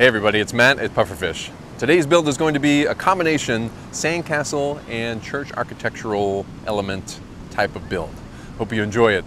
Hey everybody, it's Matt at Pufferfish. Today's build is going to be a combination sandcastle and church architectural element type of build. Hope you enjoy it.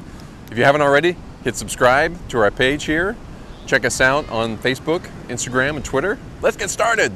If you haven't already, hit subscribe to our page here. Check us out on Facebook, Instagram, and Twitter. Let's get started.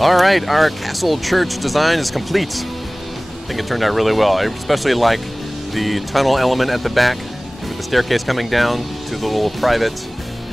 All right, our castle church design is complete. I think it turned out really well. I especially like the tunnel element at the back with the staircase coming down to the little private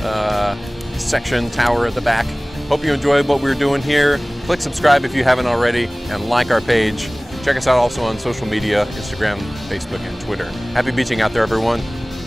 uh, section tower at the back. Hope you enjoyed what we are doing here. Click subscribe if you haven't already and like our page. Check us out also on social media, Instagram, Facebook, and Twitter. Happy beaching out there, everyone.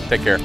Take care.